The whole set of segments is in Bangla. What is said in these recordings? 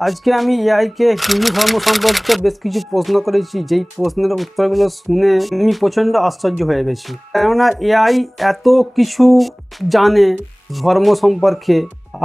আজকে আমি এআইকে হিন্দু ধর্ম সম্পর্কে বেশ কিছু প্রশ্ন করেছি। যেই প্রশ্নের উত্তরগুলো শুনে আমি প্রচণ্ড আশ্চর্য হয়ে গেছি। কেননা এআই এত কিছু জানে ধর্ম সম্পর্কে।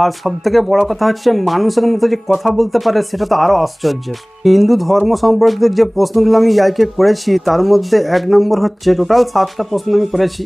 আর সব থেকে বড় কথা হচ্ছে মানুষের মতো যে কথা বলতে পারে, সেটা তো আরও আশ্চর্যের হিন্দু ধর্ম সম্পর্কিত যে প্রশ্নগুলো আমি এআইকে করেছি, তার মধ্যে এক নম্বর হচ্ছে, টোটাল সাতটা প্রশ্ন আমি করেছি।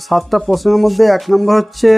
সাতটা প্রশ্নের মধ্যে এক নম্বর হচ্ছে,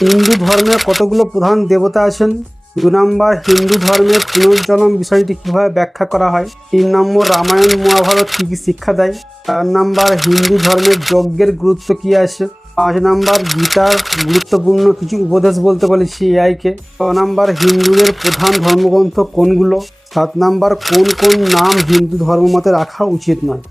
হিন্দু ধর্মে কতগুলো প্রধান দেবতা আছেন? দু নম্বর হিন্দু ধর্মের পুনর্জন্ম বিষয়টি কীভাবে ব্যাখ্যা করা হয়? তিন নম্বর রামায়ণ, মহাভারত কী কী শিক্ষা দেয়? চার নম্বর হিন্দু ধর্মের যজ্ঞের গুরুত্ব কী আছে? পাঁচ নাম্বার গীতার গুরুত্বপূর্ণ কিছু উপদেশ বলতে বলেছি এআইকে ছ নাম্বার হিন্দুদের প্রধান ধর্মগ্রন্থ কোনগুলো? সাত নাম্বার কোন কোন নাম হিন্দু ধর্মমতে রাখা উচিত নয়?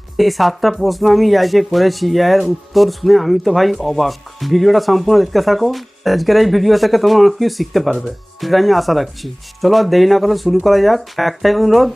এই সাতটা প্রশ্ন আমি এআইকে করেছি এআইয়ের উত্তর শুনে আমি তো ভাই অবাক। ভিডিওটা সম্পূর্ণ দেখতে থাকো। আজকের এই ভিডিও থেকে তোমরা অনেক কিছু শিখতে পারবে এটা আমি আশা রাখছি। চলো আর দেরি না করে শুরু করা যাক। একটাই অনুরোধ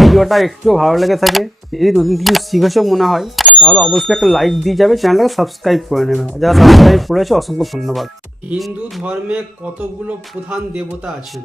ভিডিওটা একটু ভালো লেগে থাকে যদি নতুন কিছু শিখেছো মনে হয় তাহলে অবশ্যই একটা লাইক দিয়ে যাবে চ্যানেলটাকে সাবস্ক্রাইব করে নেবে। যারা সাবস্ক্রাইব করেছে অসংখ্য ধন্যবাদ। হিন্দু ধর্মে কতগুলো প্রধান দেবতা আছেন?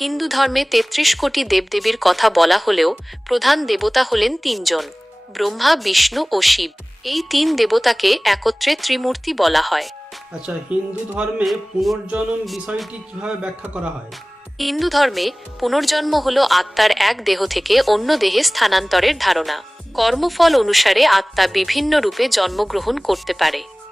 হিন্দু ধর্মে তেত্রিশ কোটি দেবদেবীর কথা বলা হলেও প্রধান দেবতা হলেন তিনজন। ব্রহ্মা বিষ্ণু ও শিব। এই তিন দেবতাকে একত্রে ত্রিমূর্তি বলা হয়। আচ্ছা হিন্দু ধর্মে পুনর্জন্ম বিষয়টি কীভাবে ব্যাখ্যা করা হয়? হিন্দু ধর্মে পুনর্জন্ম হল আত্মার এক দেহ থেকে অন্য দেহে স্থানান্তরের ধারণা। কর্মফল অনুসারে আত্মা বিভিন্ন রূপে জন্মগ্রহণ করতে পারে।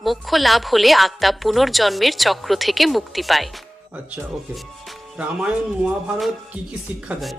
মোক্ষ লাভ হলে আত্মা পুনর্জন্মের চক্র থেকে মুক্তি পায়। আচ্ছা ওকে। রামায়ণ মহাভারত কি কি শিক্ষা দেয়?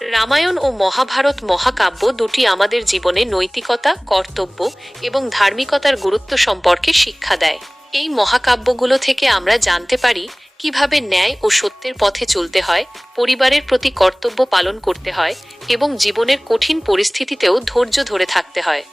রামায়ণ ও মহাভারত মহাকাব্য দুটি আমাদের জীবনে নৈতিকতা কর্তব্য এবং ধার্মিকতার গুরুত্ব সম্পর্কে শিক্ষা দেয়। এই মহাকাব্যগুলো থেকে আমরা জানতে পারি কীভাবে ন্যায় ও সত্যের পথে চলতে হয় পরিবারের প্রতি কর্তব্য পালন করতে হয় এবং জীবনের কঠিন পরিস্থিতিতেও ধৈর্য ধরে থাকতে হয়।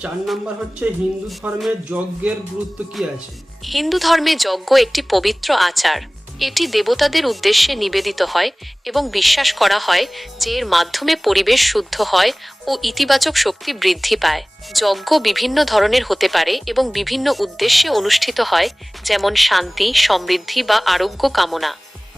চার নাম্বার হচ্ছে হিন্দু ধর্মে যজ্ঞের গুরুত্ব কি আছে? হিন্দু ধর্মে যজ্ঞ একটি পবিত্র আচার। এটি দেবতাদের উদ্দেশ্যে নিবেদিত হয় এবং বিশ্বাস করা হয় যে এর মাধ্যমে পরিবেশ শুদ্ধ হয় ও ইতিবাচক শক্তি বৃদ্ধি পায়। যজ্ঞ বিভিন্ন ধরনের হতে পারে এবং বিভিন্ন উদ্দেশ্যে অনুষ্ঠিত হয় যেমন শান্তি সমৃদ্ধি বা আরোগ্য কামনা।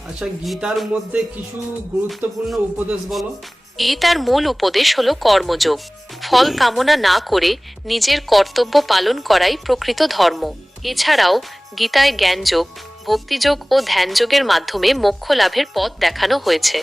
আচ্ছা গীতার মধ্যে কিছু গুরুত্বপূর্ণ উপদেশ বলো। এই তার মূল উপদেশ হলো কর্মযোগ। ফল কামনা না করে নিজের কর্তব্য পালন করাই প্রকৃত ধর্ম। এছাড়াও গীতায় জ্ঞানযোগ ভক্তিযোগ ও ধ্যানযোগের মাধ্যমে মোক্ষ লাভের পথ দেখানো হয়েছে।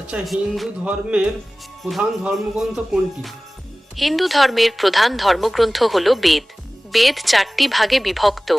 আচ্ছা হিন্দু ধর্মের প্রধান ধর্মগ্রন্থ কোনটি? হিন্দু ধর্মের প্রধান ধর্মগ্রন্থ হল বেদ। বেদ চারটি ভাগে বিভক্ত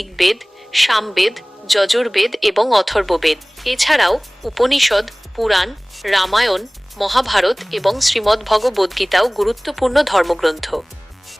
ঋগ্বেদ সামবেদ যজুর্বেদ এবং অথর্ববেদ। এছাড়াও উপনিষদ পুরাণ রামায়ণ মহাভারত এবং শ্রীমদ্ ভগবদ্গীতাও গুরুত্বপূর্ণ ধর্মগ্রন্থ।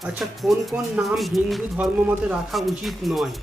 আচ্ছা কোন কোন নাম হিন্দু ধর্মমতে রাখা উচিত নয়?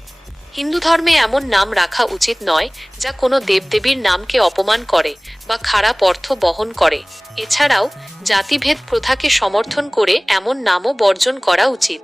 হিন্দু ধর্মে এমন নাম রাখা উচিত নয় যা কোনো দেবদেবীর নামকে অপমান করে বা খারাপ অর্থ বহন করে। এছাড়াও জাতিভেদ প্রথাকে সমর্থন করে এমন নামও বর্জন করা উচিত।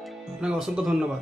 অসংখ্য ধন্যবাদ।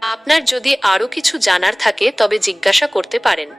আপনার যদি আরও কিছু জানার থাকে তবে জিজ্ঞাসা করতে পারেন।